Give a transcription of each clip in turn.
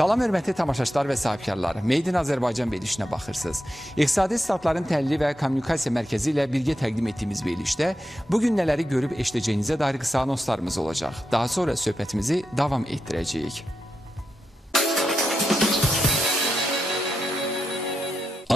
Salam hörmətli tamaşaçılar və sahibkarlar. Made in Azərbaycan verilişinə baxırsınız. İqtisadi Statların Təhlili və Kommunikasiya Mərkəzi ilə birgə təqdim etdiyimiz verilişdə bu gün nələri görüb eşidəcəyinizə dair qısa anonslarımız olacaq. Daha sonra söhbətimizi davam etdirəcəyik.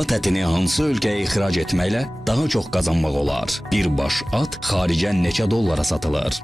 At ətini hansı ölkəyə ixrac etməklə daha çox qazanmaq olar? Bir baş at xaricə neçə dollara satılır?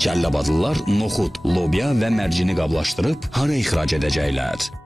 Kəlləbadlılar noxud, lobya və mərcini qablaşdırıb hara ixrac edəcəklər?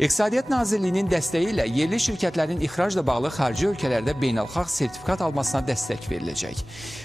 İqtisadiyyat Nazirliyinin dəstəyi ilə yerli şirkətlərin ixracla bağlı xarici ölkələrdə beynəlxalq sertifikat almasına dəstək veriləcək.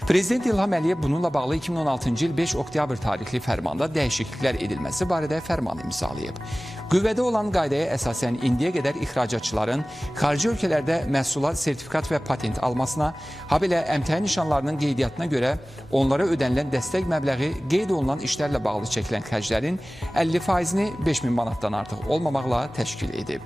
Prezident İlham Əliyev bununla bağlı 2016-cı il 5 oktyabr tarixli fərmanda dəyişikliklər edilməsi barədə fərman imzalayıb. Qüvvədə olan qaydaya əsasən indiyə qədər ixracatçıların xarici ölkələrdə məhsula sertifikat və patent almasına, habelə əmtəyi nişanlarının qeydiyyatına görə onlara ödənilən dəstək məbləği qeyd olunan işlərlə bağlı çəkilən xərclərin 50%-ni 5000 manatdan artıq olmamaqla təşkil edib.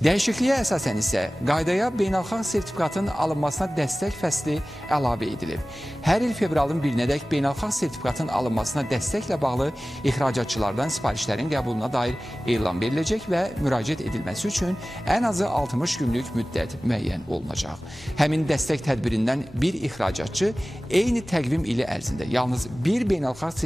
Dəyişikliyə əsasən isə qaydaya beynəlxalq sertifikatın alınmasına dəstək fəsli əlavə edilib. Hər il fevralın 1-nədək beynəlxalq sertifikatın alınmasına dəstəklə bağlı ixracatçılardan sifarişlərin qəbuluna dair elan veriləcək və müraciət edilməsi üçün ən azı 60 günlük müddət müəyyən olunacaq. Həmin dəstək tədbirindən bir ixracatçı eyni təqvim ili ərzində yalnız bir beynəlxalq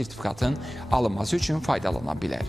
sertifikatın alınması üçün faydalana bilər.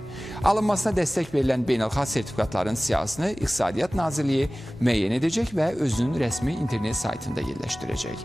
Alınmasına dəstək verilən beynəlxalq sertifikatların siyahısını İqtisadiyyat Nazirliyi müəyyən edəcək və özünün rəsmi internet saytında yerləşdirəcək.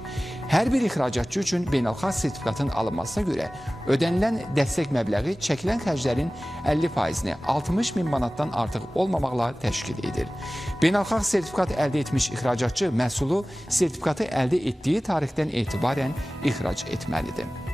Hər bir ixracatçı üçün beynəlxalq sertifikatın alınmasına görə ödənilən dəstək məbləği çəkilən xərclərin 50%-ni 60 min manatdan artıq olmamaqla təşkil edir. Beynəlxalq sertifikat əldə etmiş ixracatçı məhsulu sertifikatı əldə etdiyi tarixdən etibarən ixrac etməlidir.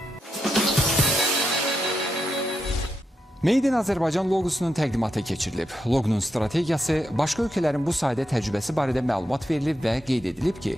Made in Azərbaycan loqosunun təqdimatı keçirilib. Loqonun strategiyası, başqa ölkələrin bu sayədə təcrübəsi barədə məlumat verilib və qeyd edilib ki,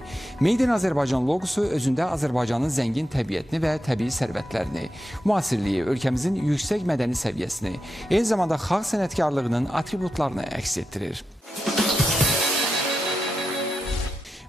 Made in Azərbaycan loqosu özündə Azərbaycanın zəngin təbiətini və təbii sərvətlərini, müasirliyi, ölkəmizin yüksək mədəni səviyyəsini, eyni zamanda xalq sənətkarlığının atributlarını əks etdirir.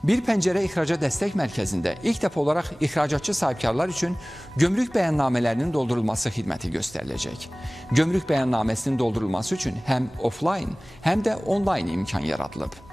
Bir pəncərə ixraca dəstək mərkəzində ilk dəfə olaraq ixracatçı sahibkarlar üçün gömrük bəyannamələrinin doldurulması xidməti göstəriləcək. Gömrük bəyannaməsinin doldurulması üçün həm offline, həm də onlayn imkan yaradılıb.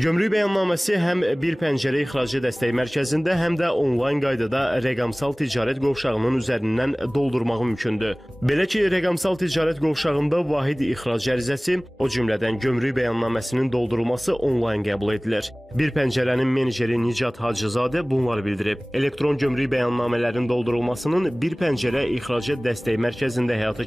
Gömrük bəyannaməsi həm bir pəncərə ixracı dəstək mərkəzində, həm də onlayn qaydada rəqəmsal ticarət qovşağının üzərindən doldurmaq mümkündür. Belə ki, rəqəmsal ticarət qovşağında vahid ixrac ərizəsi, o cümlədən gömrük bəyannaməsinin doldurulması onlayn qəbul edilir. Bir pəncərənin meneceri Nicat Hacızadə bunları bildirib. Elektron gömrük bəyannamələrin doldurulmasının bir pəncərə ixraca dəstək mərkəzində həyata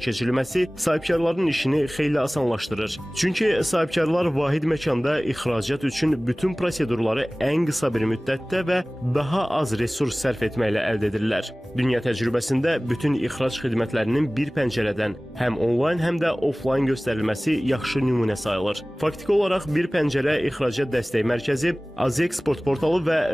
keçirilməsi sahibkarların işini xeyli asanlaşdırır. Çünki sahibkarlar vahid məkanda ixracat üçün bütün prosedurları ən qısa bir müddətdə və daha az resurs sərf etməklə əldə edirlər. Dünya təcrübəsində bütün ixrac xidmətlərinin bir pəncərədən həm onlayn, həm də offlayn göstərilməsi yaxşı nümunə sayılır. Faktiki olaraq bir pəncərə ixracat dəstək mərkəzi, Azeksport portalı və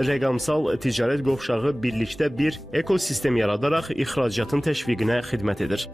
rəqəmsal ticarət qovşağı birlikdə bir ekosistem yaradaraq ixracatın təşviqinə xidmət edir.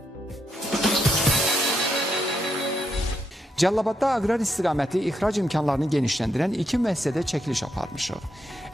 Cəllabadda aqrar istiqamətli ixrac imkanlarını genişləndirən iki müəssisədə çəkiliş aparmışıq.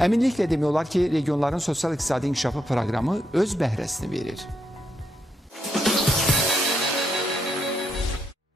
Əminliklə demək olar ki, regionların sosial-iqtisadi inkişafı proqramı öz bəhrəsini verir.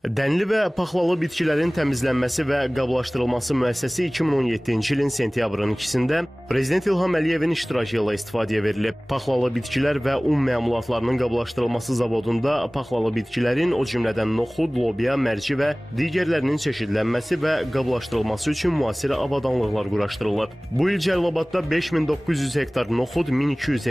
Dənli və paxlalı bitkilərin təmizlənməsi və qablaşdırılması müəssisəsi 2017-ci ilin sentyabrın 2-sində Prezident İlham Əliyevin iştirakı ilə istifadəyə verilib. Paxlalı bitkilər və un məmulatlarının qablaşdırılması zavodunda paxlalı bitkilərin, o cümlədən noxud, lobya, mərci və digərlərinin çeşidlənməsi və qablaşdırılması üçün müasir avadanlıqlar quraşdırılıb. Bu il Cəlilabadda 5900 hektar noxud, 1200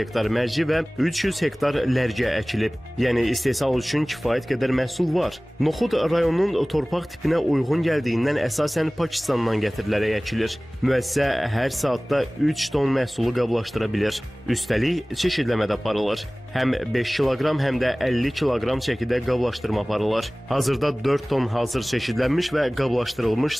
hektar mərci və 300 hektar lərgə əkilib. Yəni istehsal üçün kifayət qədər məhsul var. Noxud rayonun torpaq tipinə uyğun gəldiyindən əsasən Pakistandan gətirilərək əkilir. Müəssisə hər saatda 3 ton məhsulu qablaşdıra bilir. Üstəlik çeşidləmədə aparılır. Həm 5 kiloqram, həm də 50 kiloqram çəkidə qablaşdırma aparılır. Hazırda 4 ton hazır çeşidlənmiş və qablaşdırılmış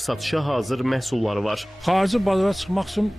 satışa hazır məhsulları var. Xarici bazara çıxmaq üçün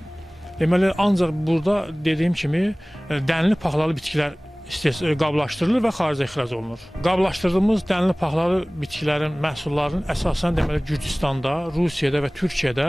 deməli ancaq burada dediyim kimi dənli paxlalı bitkilər e, qablaşdırılır və xaricə ixrac olunur. Qablaşdırdığımız dənli paxlalı bitkilərin məhsullarının əsasən deməli Gürcüstanda, Rusiyada və Türkiyədə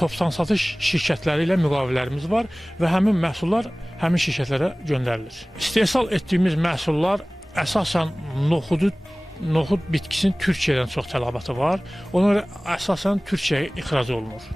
toptan satış şirkətləri ilə müqavilələrimiz var və həmin məhsullar həmin şirkətlərə göndərilir. İstehsal etdiyimiz məhsullar əsasən noxudu noxud bitkisinin Türkiyədən çox tələbatı var. Ona əsasən Türkiyəyə ixrac olunur.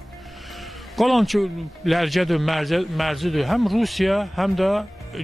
Qalan ki, lərcədir, mərcə, mərcidir, həm Rusiya, həm də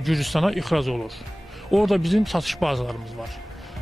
Gürcüstana ixrac olur. Orada bizim satış bazalarımız var.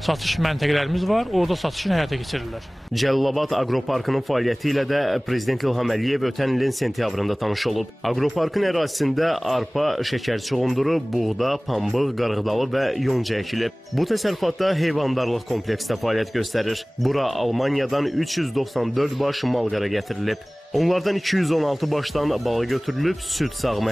Satış məntəqələrimiz var, orada satışın həyata keçirirlər. Cəlilabad Aqroparkının fəaliyyəti ilə də Prezident İlham Əliyev ötən ilin sentyabrında tanış olub. Aqroparkın ərazisində arpa, şəkər çuğunduru, buğda, pambıq, qarğıdalı və yonca əkilib. Bu təsərrüfatda heyvandarlıq kompleksdə fəaliyyət göstərir. Bura Almaniyadan 394 baş malqara gətirilib. Onlardan 216 başdan balı götürülüb, süd sağımı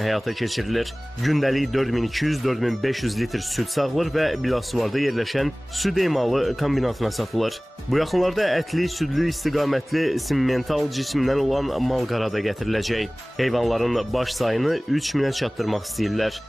həyata keçirilir. Gündəlik 4200-4500 litr süd sağılır və Biləsuvarda yerləşən süd emalı kombinatına satılır. Bu yaxınlarda ətli, südlü istiqamətli simmental cismdən olan malqara da gətiriləcək. Heyvanların baş sayını 3000-ə çatdırmaq istəyirlər.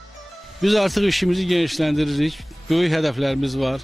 Biz artıq işimizi genişləndiririk. Böyük hədəflərimiz var.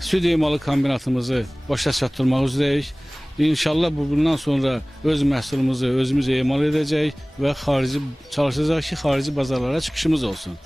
Süd emalı kombinatımızı başa çatdırmaq üzrəyik. İnşallah bu bundan sonra öz məhsulumuzu özümüz emal edəcək və xarici çalışacaq ki, xarici bazarlara çıxışımız olsun.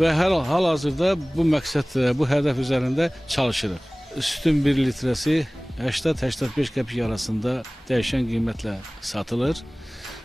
Və hər hal-hazırda bu məqsəd, bu hədəf üzərində çalışırıq. Sütün 1 litrəsi 80-85 qəpik arasında dəyişən qiymətlə satılır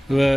və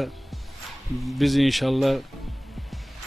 biz inşallah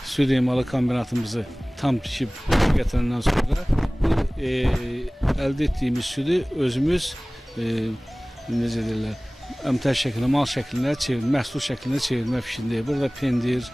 süd emalı kombinatımızı tam tikib gətirəndən sonra e, əldə etdiyimiz südü özümüz e, necə deyirlər, əmtəl şəklində, mal şəklində çevirmə, məhsul şəklində çevirmə fikrindəyik. Burada pendir,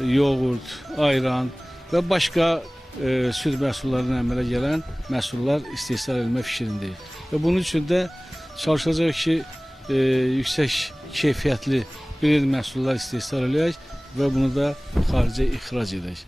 yoğurt, ayran və başqa e, süd məhsullarından əmələ gələn məhsullar istehsal etmə fikrindəyik. Və bunun üçün də çalışacağıq ki, e, yüksək keyfiyyətli bir məhsullar istehsal edək və bunu da xaricə ixrac edək.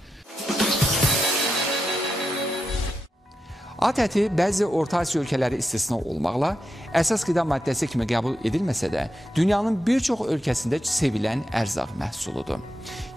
At əti bəzi Orta Asiya ölkələri istisna olmaqla əsas qida maddəsi kimi qəbul edilməsə də, dünyanın bir çox ölkəsində sevilən ərzaq məhsuludur.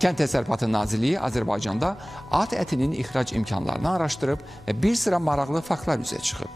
Kənd Təsərrüfatı Nazirliyi Azərbaycanda at ətinin ixrac imkanlarını araşdırıb və bir sıra maraqlı faktlar üzə çıxıb.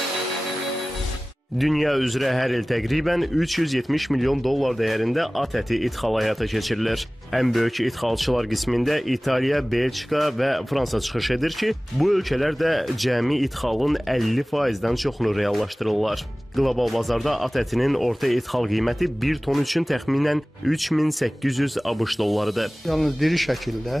Dünya üzrə hər il təqribən 370 milyon dollar dəyərində at əti idxal həyata keçirilir. Ən böyük idxalçılar qismində İtaliya, Belçika və Fransa çıxış edir ki, bu ölkələr də cəmi idxalın 50%-dən çoxunu reallaşdırırlar. Qlobal bazarda at ətinin orta idxal qiyməti 1 ton üçün təxminən 3800 ABŞ dollarıdır. Yalnız diri şəkildə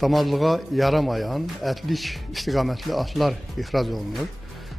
damadlığa yaramayan ətlik istiqamətli atlar ixrac olunur.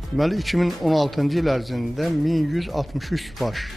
Deməli 2016-cı il ərzində 1163 baş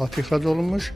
at ixrac olunmuş.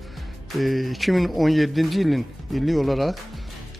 E, 2017-ci ilin illik olaraq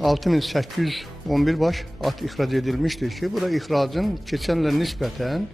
6811 baş at ixrac edilmişdir ki, bu da ixracın keçən ilə nisbətən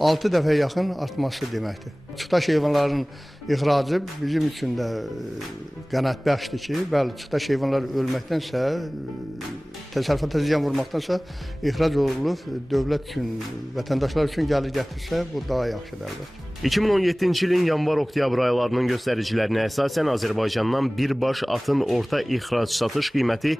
6 dəfə yaxın artması deməkdir. Çıxdaş heyvanların ixracı bizim üçün də e, qənaətbəxşdir ki, bəli, çıxdaş heyvanlar ölməkdənsə, e, təsərrüfata ziyan vurmaqdansa ixrac olunub dövlət üçün, vətəndaşlar üçün gəlir gətirsə, bu daha yaxşıdır əlbəttə. 2017-ci ilin yanvar-oktyabr aylarının göstəricilərinə əsasən Azərbaycandan bir baş atın orta ixrac satış qiyməti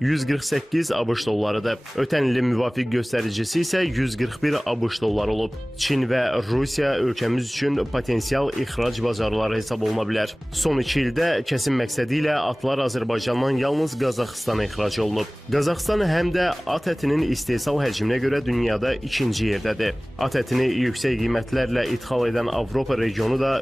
148 ABŞ dollarıdır. Ötən ilin müvafiq göstəricisi isə 141 ABŞ dolları olub. Çin və Rusiya ölkəmiz üçün potensial ixrac bazarları hesab oluna bilər. Son 2 ildə kəsim məqsədi ilə atlar Azərbaycandan yalnız Qazaxıstana ixrac olunub. Qazaxıstan həm də at ətinin istehsal həcminə görə dünyada ikinci yerdədir. At ətini yüksək qiymətlərlə idxal edən Avropa regionu da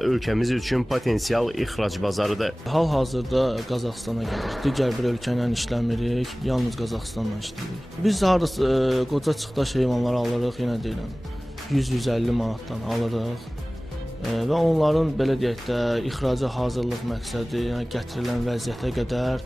ölkəmiz üçün potensial ixrac bazarıdır. Hal-hazırda Qazaxstana gəlir. Digər bir ölkə ilə işləmirik, yalnız Qazaxstanla işləyirik. Biz hardasa e, qoca çıxdaş heyvanlar alırıq, yenə deyirəm. 100-150 manatdan alırıq. E, və onların belə deyək də ixraca hazırlıq məqsədi, yəni gətirilən vəziyyətə qədər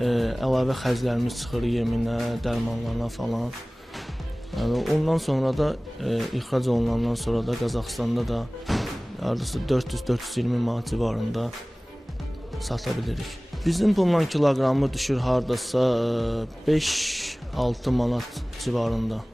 e, əlavə xərclərimiz çıxır yeminə, dərmanlarına falan. Yəni ondan sonra da e, ixrac olunandan sonra da Qazaxstanda da hardasa 400-420 manat civarında sata bilirik. Bizim pulla kiloqramı düşür hardasa 5-6 manat civarında.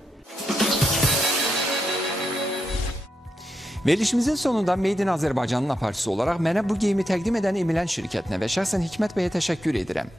Verilişimizin sonunda Made in Azərbaycanın aparıcısı olaraq mənə bu geyimi təqdim edən Emilən şirkətinə və şəxsən Hikmət bəyə təşəkkür edirəm.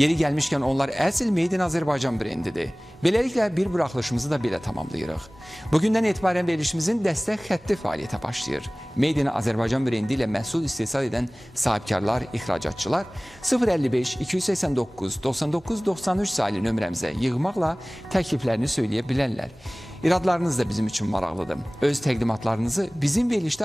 Yeri gəlmişkən onlar əsl Made in Azərbaycan brendidir. Beləliklə bir buraxılışımızı da belə tamamlayırıq. Bugündən etibarən verilişimizin dəstək xətti fəaliyyətə başlayır. Made in Azərbaycan brendi ilə məhsul istehsal edən sahibkarlar, ixracatçılar 055 289 99 93 saylı nömrəmizə yığmaqla təkliflərini söyləyə bilərlər. İradlarınız da bizim üçün maraqlıdır. Öz təqdimatlarınızı bizim verilişdə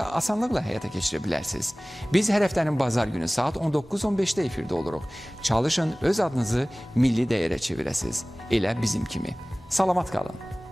asanlıqla həyata keçirə bilərsiniz. Biz hər həftənin bazar günü saat 19:15-də efirdə oluruq. Çalışın öz adınızı milli dəyərə çevirəsiniz. Elə bizim kimi. Salamat qalın.